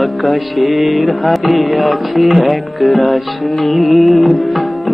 আকাশের হাতে আছে এক রাস নীল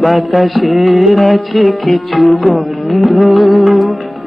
বাতাসের আছে কিছু গন্ধ।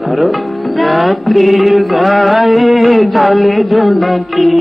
ধরো রাত্রির গায়ে জলে জোনাকি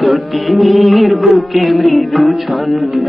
তটিনীর বুকে মৃদু ছন্দ।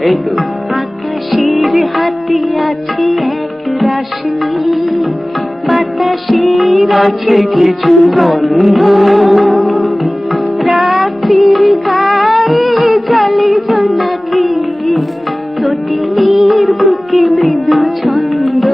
এই তো। আকাশের হাতে আছে এক রাশনি বাতাসের আছে কিছু গন্ধ। তটিনীর বুকে মৃদু ছন্দ।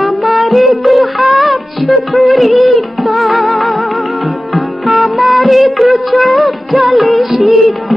আমার দু হাত শুধু আমার দু চোখ জলে সিদ্ধ।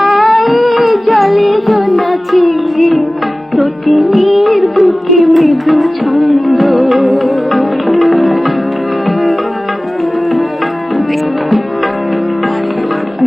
তটিনীর বুকে মৃদু ছন্দ।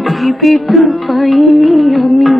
ভেবে তো পাইনি আমি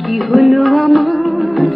কি হলো আমার।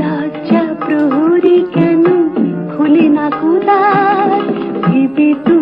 লজ্জা প্রহরী কেন খুলে না কুদার ভেবে তো